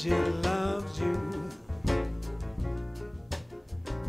she loves you.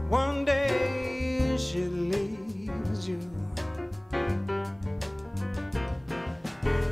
One day she leaves you.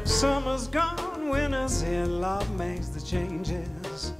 Summer's gone, winter's here, love makes the changes.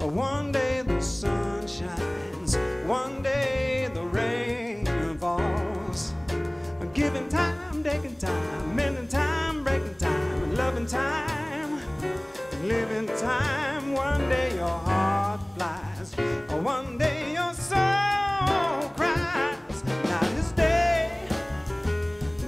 One day the sun shines, one day the rain falls. Giving time, taking time, mending time, breaking time, loving time, living time. One day your heart flies, one day your soul cries. Night is day,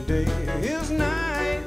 day is night,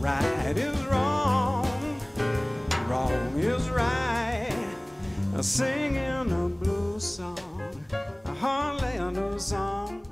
right is wrong, wrong is right. Singing a blues song, hardly a new song.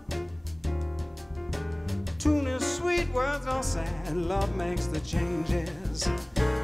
Tune is sweet, words are sad. Love makes the changes.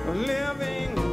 Living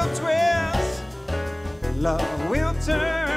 will twist, love will turn.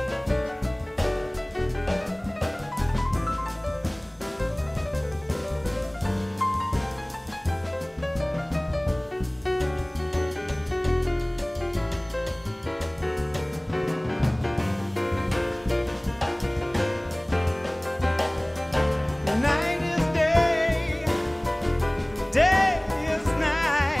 Day is night,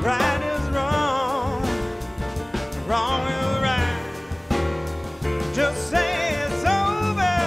right is wrong, wrong is right. Just say it's over.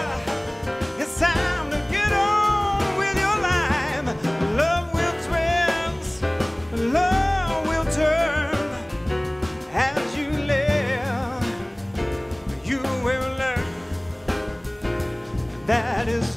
It's time to get on with your life. Love will twist, love will turn. As you live, you will learn that is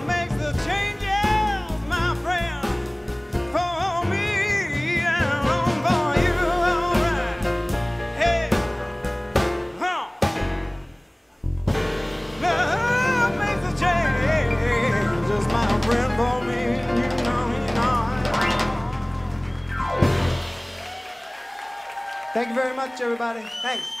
Thank you very much, everybody. Thanks.